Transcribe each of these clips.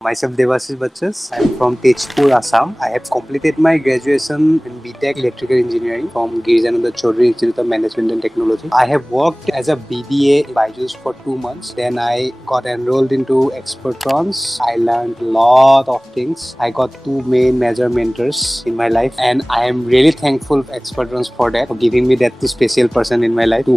Myself Debasis Batshash. I'm from Tezpur, Assam. I have completed my graduation in BTech Electrical Engineering from Girijananda Chowdhury Institute of Management and Technology. I have worked as a BDA in Byju's for two months. Then I got enrolled into Expertrons. I learned a lot of things. I got two main major mentors in my life and I am really thankful to Expertrons for that, for giving me that special person in my life to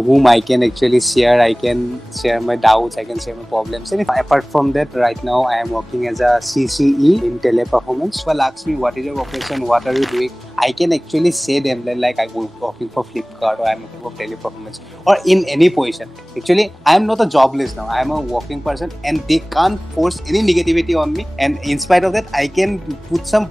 whom I can actually share. I can share my doubts, I can share my problems. And apart from that, right now I am working as a CCE in teleperformance. People ask me what is your profession, what are you doing? I can actually say them like I was working for Flipkart or I'm working for teleperformance or in any position. Actually, I am not a jobless now. I am a working person and they can't force any negativity on me. And in spite of that, I can put some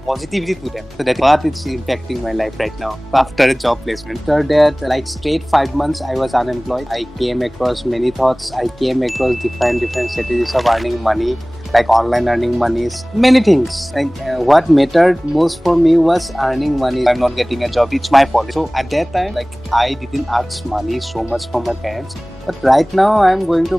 positivity to them. So that what is impacting my life right now after a job placement. After that, like straight five months, I was unemployed. I came across many thoughts. I came across different different strategies of earning money like online earning monies, many things. Like uh, what mattered most for me was earning money. I'm not getting a job. It's my fault. So at that time, like I didn't ask money so much from my parents. But right now, I'm going to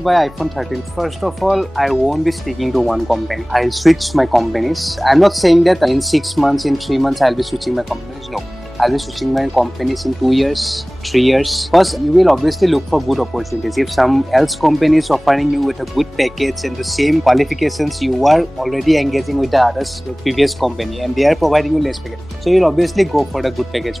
buy iPhone 13. First of all, I won't be sticking to one company. I'll switch my companies. I'm not saying that in six months, in three months, I'll be switching my companies. No I'll be switching my companies in two years, three years. First, you will obviously look for good opportunities. If some else company is offering you with a good package and the same qualifications you are already engaging with the others previous company and they are providing you less package. So you'll obviously go for the good package.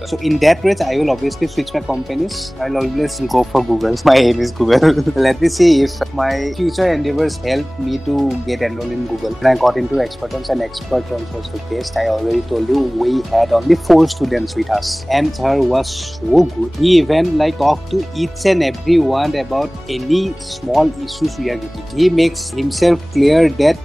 So in that way, I will obviously switch my companies. I'll always go for Google. My aim is Google. Let me see if my future endeavors help me to get enrolled in Google. When I got into Expertrons and Expertrons was the best. I already told you we had only four students with with us and her was so good he even like talked to each and every one about any small issues we are getting. He makes himself clear that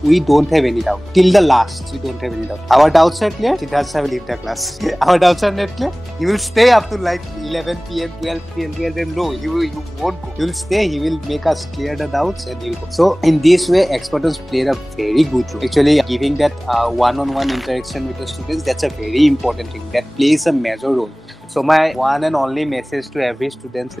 we don't have any doubt. Till the last we don't have any doubt. Our doubts are clear? Siddharth will leave the class our doubts are not clear? He will stay up to like 11 p.m 12 p.m 12 and no you, you won't go he will stay he will make us clear the doubts and he'll go so in this way experts played a very good role actually giving that uh, one-on-one interaction with the students that's a very important thing that plays a major role. So my one and only message to every student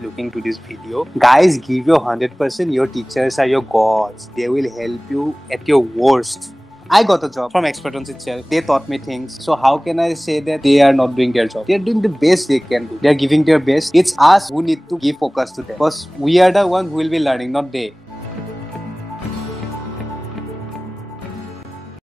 looking to this video, guys, give your 100%. Your teachers are your gods. They will help you at your worst. I got a job from Expertrons itself. They taught me things. So how can I say that they are not doing their job? They are doing the best they can do. They are giving their best. It's us who need to give focus to them. Because we are the one who will be learning, not they.